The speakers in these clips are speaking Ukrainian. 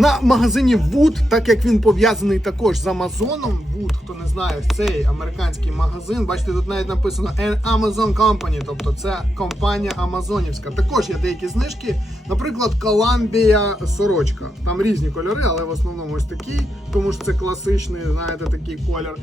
На магазині Wood, так як він пов'язаний також з Амазоном, Wood, хто не знає, цей американський магазин, бачите, тут навіть написано An Amazon Company, тобто це компанія Амазонівська. Також є деякі знижки, наприклад, Columbia сорочка. Там різні кольори, але в основному ось такий, тому що це класичний, знаєте, такий колір.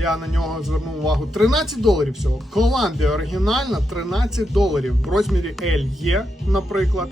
Я на нього звернув увагу. 13 доларів всього. Columbia оригінальна, 13 доларів. В розмірі L є, наприклад.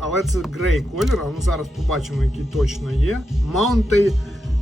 Але це грей колір, а ми зараз побачимо, який точно є. Mountain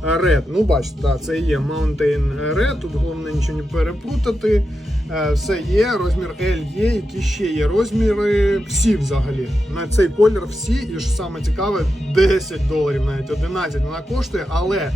Red. Ну, бачите, це є Mountain Red. Тут головне нічого не переплутати. Е, Все є, розмір L є, які ще є розміри. Всі взагалі. На цей колір всі, і ж саме цікаве, 10 доларів, навіть 11 вона коштує, але.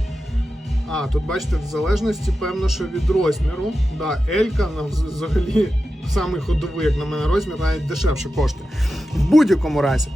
А, тут бачите, в залежності, певно, що від розміру. Да, Елька взагалі самий ходовий, як на мене, розмір, навіть дешевше коштує. В будь-якому разі.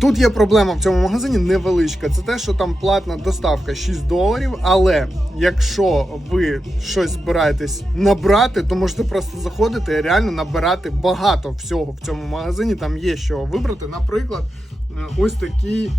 Тут є проблема в цьому магазині невеличка. Це те, що там платна доставка 6 доларів. Але якщо ви щось збираєтесь набрати, то можете просто заходити і реально набирати багато всього в цьому магазині. Там є що вибрати. Наприклад, е, ось такий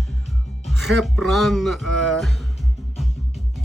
хепран. Е-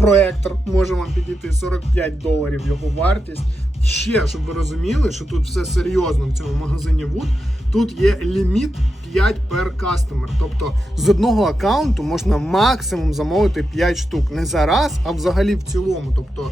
проектор може вам підійти 45 доларів його вартість. Ще, щоб ви розуміли, що тут все серйозно в цьому магазині Wood. Тут є ліміт 5 per customer. Тобто з одного аккаунту можна максимум замовити 5 штук. Не за раз, а взагалі в цілому. Тобто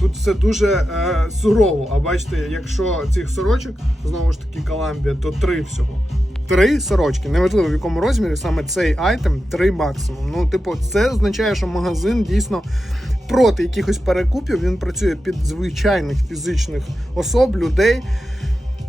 тут все дуже е, сурово. А бачите, якщо цих сорочок, знову ж таки, Коламбія, то 3 всього. Три сорочки, неважливо в якому розмірі, саме цей айтем три максимум. Ну, типу, це означає, що магазин дійсно проти якихось перекупів. Він працює під звичайних фізичних особ, людей.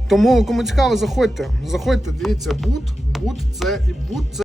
Тому кому цікаво, заходьте. Заходьте, дивіться, бут, бут це і бут це.